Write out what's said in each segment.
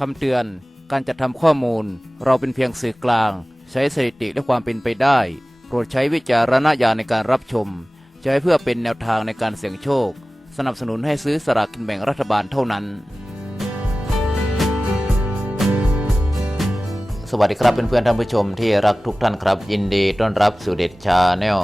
คำเตือน การจัดทำข้อมูล เราเป็นเพียงสื่อกลาง ใช้สถิติและความเป็นไปได้ โปรดใช้วิจารณญาณในการรับชม ใช้เพื่อเป็นแนวทางในการเสี่ยงโชค สนับสนุนให้ซื้อสลากกินแบ่งรัฐบาลเท่านั้น สวัสดีครับเพื่อนๆท่านผู้ชมที่รักทุกท่านครับ ยินดีต้อนรับสู่เด็ดชาแนล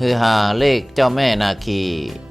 ฮือฮาเลขเจ้าแม่นาคี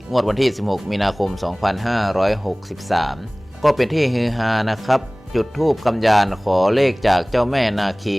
งวดวันที่ 16 มีนาคม 2563 ก็เป็นที่ฮือฮานะครับ จุดทูบกำยานขอเลขจากเจ้าแม่นาคี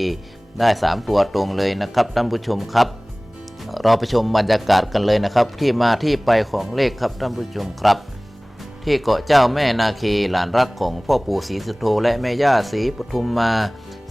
ได้ 3 ตัวตรงเลยนะครับท่านผู้ชมครับ เราไปชมบรรยากาศกันเลยนะครับ ที่มาที่ไปของเลขครับท่านผู้ชมครับ ที่เกาะเจ้าแม่นาคีหลานรักของพ่อปู่ศรีสุโธและแม่ย่าศรีปทุมมา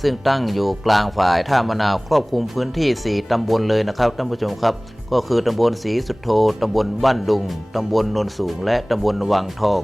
ซึ่งตั้งอยู่กลางฝ่ายท่ามะนาวครอบคลุมพื้นที่ 4 ตำบลเลยนะครับท่านผู้ชมครับ ก็คือตำบลศรีสุโธตำบลบ้านดุงตำบลนนสูง และตำบลวังทอง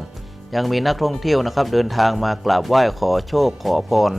ยังมีนักท่องเที่ยวนะครับเดินทางมากราบไหว้ขอโชคขอพร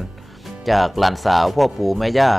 จากหลานสาวพ่อปู่แม่ย่า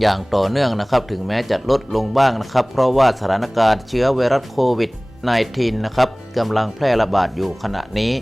อย่างต่อเนื่องนะครับ ถึงแม้จะลดลงบ้างนะครับ เพราะว่าสถานการณ์เชื้อไวรัสโควิด -19 นะครับกำลังแพร่ระบาดอยู่ขณะนี้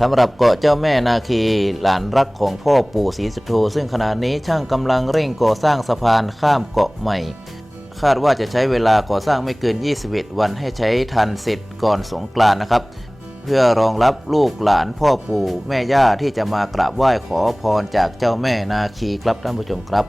สำหรับเกาะเจ้าแม่นาคีหลานรักของพ่อปู่ศรีสุโธซึ่งขณะนี้ช่างกำลังเร่งก่อสร้างสะพานข้ามเกาะใหม่ คาดว่าจะใช้เวลาก่อสร้างไม่เกิน 21 วันให้ใช้ทันเสร็จก่อนสงกรานนะครับ เพื่อรองรับลูกหลานพ่อปู่แม่ย่าที่จะมากราบไหว้ขอพรจากเจ้าแม่นาคีครับท่านผู้ชมครับ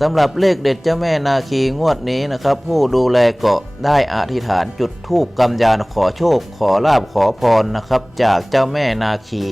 สำหรับเลขเด็ดเจ้าแม่นาคีงวดนี้นะครับ ผู้ดูแลเกาะได้อธิษฐานจุดธูปกำยานขอโชคขอลาบขอพรนะครับ จากเจ้าแม่นาคี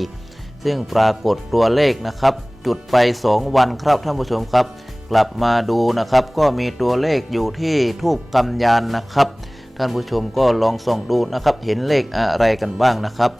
ซึ่งปรากฏตัวเลขนะครับ จุดไป 2 วันครับท่านผู้ชมครับ กลับมาดูนะครับ ก็มีตัวเลขอยู่ที่ทูปกำยานนะครับ ท่านผู้ชมก็ลองส่องดูนะครับเห็นเลขอะไรกันบ้างนะครับ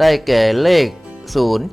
ได้แก่เลข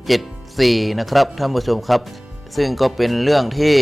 074 นะครับท่านผู้ชมครับ ซึ่งก็เป็นเรื่องที่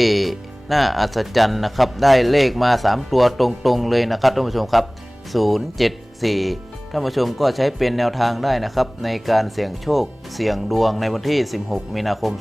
น่าอัศจรรย์นะครับ ได้เลขมา 3 ตัวตรงๆเลยนะครับท่านผู้ชมครับ 074 ท่านผู้ชมก็ใช้เป็นแนวทางได้นะครับ ในการเสี่ยงโชคเสี่ยงดวงในวันที่ 16 มีนาคม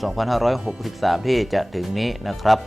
2563 ที่จะถึงนี้นะครับ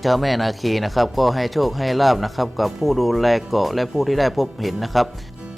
เจ้าแม่นาคีนะครับก็ให้โชคให้ลาบนะครับกับผู้ดูแลเกาะและผู้ที่ได้พบเห็นนะครับ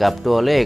กับตัวเลข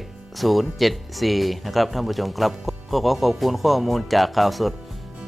074 นะครับท่านผู้ชมครับ ก็ขอขอบคุณข้อมูลจากข่าวสด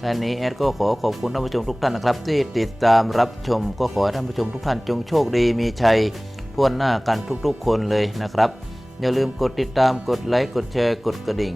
ท่านนี้แอดก็ขอขอบคุณท่านผู้ชมทุกท่านนะครับ ที่ติดตามรับชม ก็ขอท่านผู้ชมทุกท่านจงโชคดีมีชัยทั่วหน้ากันทุกๆ คนเลยนะครับ อย่าลืมกดติดตามกดไลค์กดแชร์กดกระดิ่ง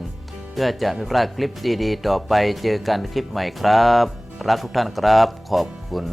เพื่อจะไม่พลาดคลิปดีๆ ต่อไปเจอกันคลิปใหม่ครับ รักทุกท่านครับ ขอบคุณ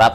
รับ